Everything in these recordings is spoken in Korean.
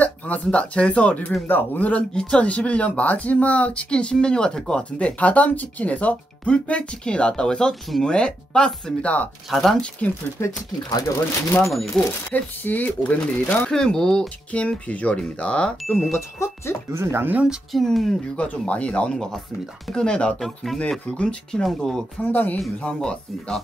자 반갑습니다. 제서 리뷰입니다. 오늘은 2021년 마지막 치킨 신메뉴가 될 것 같은데 바담치킨에서 불패치킨이 나왔다고 해서 주문해 봤습니다. 자담치킨 불패치킨 가격은 2만원이고 펩시 500ml랑 클무 치킨 비주얼입니다. 좀 뭔가 처갓집? 요즘 양념치킨류가 좀 많이 나오는 것 같습니다. 최근에 나왔던 국내 붉은치킨이랑도 상당히 유사한 것 같습니다.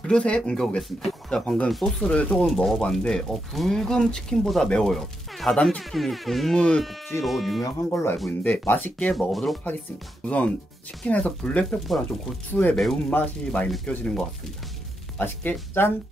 그릇에 옮겨보겠습니다. 자 방금 소스를 조금 먹어봤는데 어, 붉은치킨보다 매워요. 자담치킨이 동물 복지로 유명한 걸로 알고 있는데 맛있게 먹어보도록 하겠습니다. 우선 치킨에서 블랙페퍼랑 좀 고추 의 매운맛이 많이 느껴지는 것 같습니다 맛있게 짠!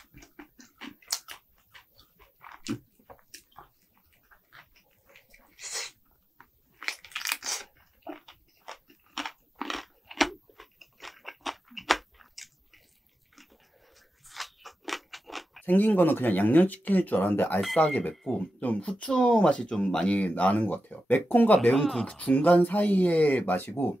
생긴 거는 그냥 양념치킨일 줄 알았는데 알싸하게 맵고 좀 후추 맛이 좀 많이 나는 것 같아요. 매콤과 매운 그 중간 사이의 맛이고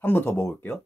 한 번 더 먹을게요.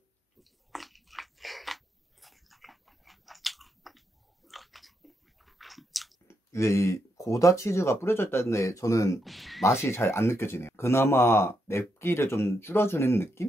위에 이 고다 치즈가 뿌려져 있다는데 저는 맛이 잘 안 느껴지네요. 그나마 맵기를 좀 줄여주는 느낌?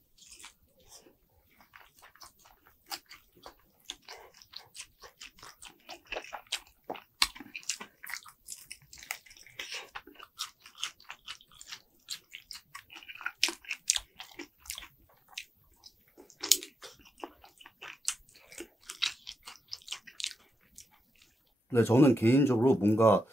근데 저는 개인적으로 뭔가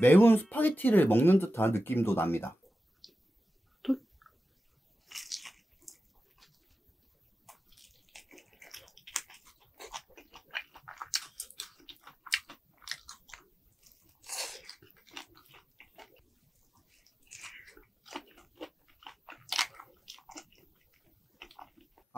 매운 스파게티를 먹는 듯한 느낌도 납니다.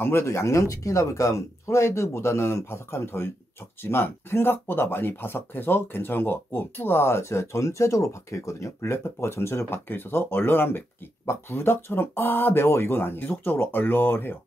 아무래도 양념치킨이다 보니까 후라이드보다는 바삭함이 덜 적지만 생각보다 많이 바삭해서 괜찮은 것 같고 후추가 진짜 전체적으로 박혀 있거든요. black pepper가 전체적으로 박혀 있어서 얼얼한 맵기. 막 불닭처럼 아 매워. 이건 아니에요. 지속적으로 얼얼해요.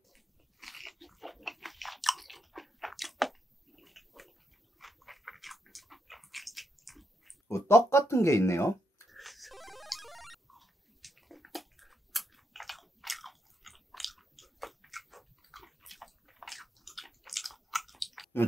떡 같은 게 있네요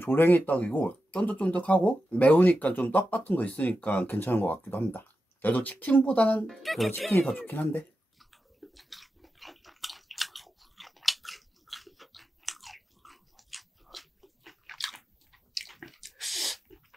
조랭이 떡이고 쫀득쫀득하고 매우니까 좀 떡 같은 거 있으니까 괜찮은 것 같기도 합니다. 그래도 치킨보다는 그 치킨이 더 좋긴 한데.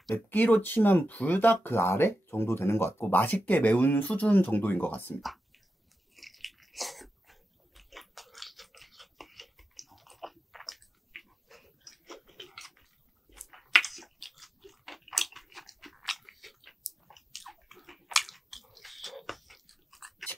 맵기로 치면 불닭 그 아래 정도 되는 것 같고 맛있게 매운 수준 정도인 것 같습니다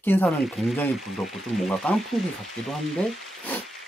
치킨살은 굉장히 부드럽고 좀 뭔가 깡풍기 같기도 한데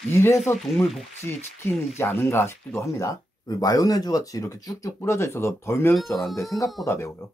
이래서 동물복지 치킨이지 않은가 싶기도 합니다. 마요네즈 같이 이렇게 쭉쭉 뿌려져 있어서 덜 매울 줄 알았는데 생각보다 매워요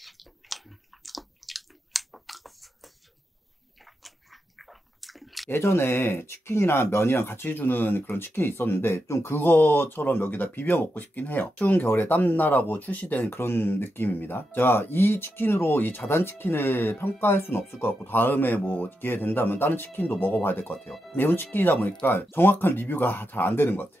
예전에 치킨이랑 면이랑 같이 주는 그런 치킨이 있었는데 좀 그거처럼 여기다 비벼 먹고 싶긴 해요. 추운 겨울에 땀나라고 출시된 그런 느낌입니다. 제가 이 치킨으로 이 자단 치킨을 평가할 수는 없을 것 같고 다음에 뭐 기회 된다면 다른 치킨도 먹어봐야 될 것 같아요. 매운 치킨이다 보니까 정확한 리뷰가 잘 안 되는 것 같아요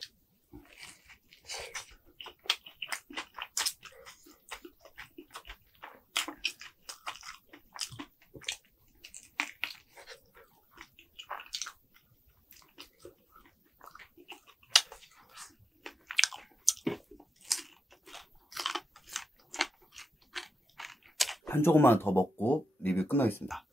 한 조금만 더 먹고 리뷰 끝나겠습니다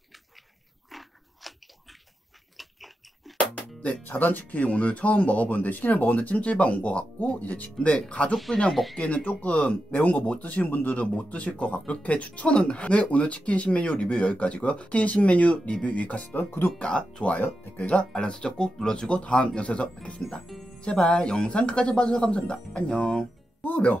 네, 자단 치킨 오늘 처음 먹어보는데 치킨을 먹었는데 찜질방 온 것 같고 이제 치- 근데 가족들이랑 먹기에는 조금 매운 거 못 드시는 분들은 못 드실 것 같고 그렇게 추천은 네, 오늘 치킨 신메뉴 리뷰 여기까지고요. 치킨 신메뉴 리뷰 유익하셨던 구독과 좋아요 댓글과 알람 설정 꼭 눌러주고 다음 영상에서 뵙겠습니다. 제발 영상 끝까지 봐주셔서 감사합니다. 안녕. 오 매워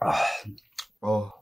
아, 어.